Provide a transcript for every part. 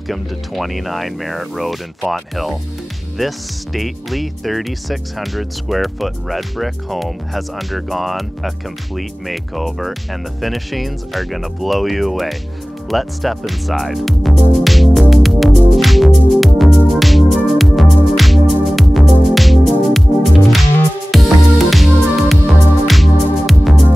welcome to 29 Merritt Road in Fonthill. This stately 3,600 square foot red brick home has undergone a complete makeover and the finishings are gonna blow you away. Let's step inside.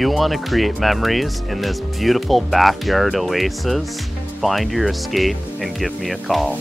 You want to create memories in this beautiful backyard oasis, find your escape and give me a call.